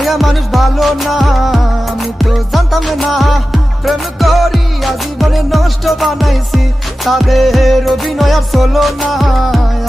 মাইয়া মানুষ ভালো না, আমি তো জানতাম না। প্রেম করি, আজীবনে নষ্ট বানাইছি, তাদের অভিনয় আর চলো না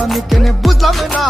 আমি কেনে বুঝলাম না।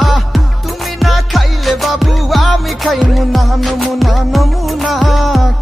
তুমি না খাইলে বাবু, আমি খাইমু না, নমুনা নমুনা,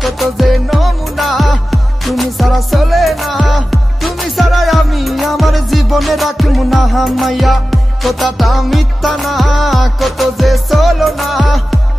কত যে নমুনা। তুমি সারা চলে না, তুমি সারা আমি আমার জীবনে রাখমু না মাইয়া কথাটা মিথ্যা না, কত যে চলো না।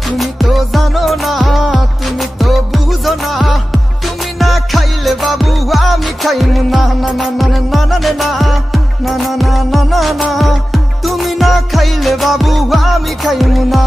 তুমি জানো না তুমি তো বুঝো না তুমি না খাইলে বাবু আমি খাইমু না না না না না না না না না না না না তুমি না খাইলে বাবু আমি খাইমু না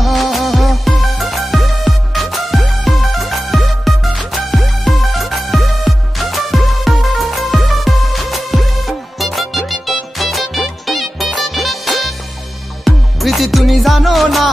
তুমি জানো না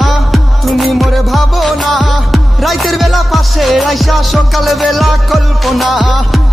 তুমি মোরে ভাবো না রাইতের বেলা পাশে আইসা সকালে বেলা কল্পনা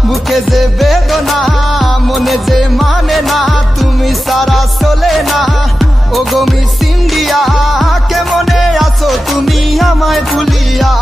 বুকে যে বেদনা মনে যে মানে না তুমি সারা চলে না ও গমি সিন্ডিয়া কেমনে আছো তুমি আমায় ভুলিয়া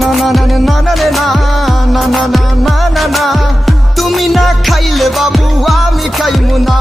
না না না না না না না না না না না তুমি না খাইলে বাবু আমি খাইমু না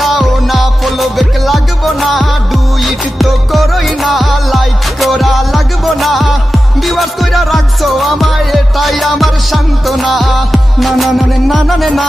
দাও না ফলো বেক লাগবো না ডুইট তো করই না লাইক করা লাগবো না বিবাস কইরা রাখছো আমায় এটাই আমার সান্ত্বনা না না না না না না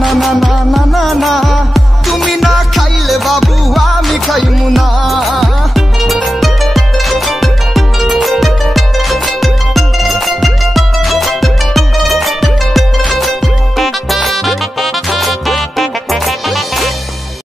না না না না না তুমি না খাইলে বাবু আমি খাইমু না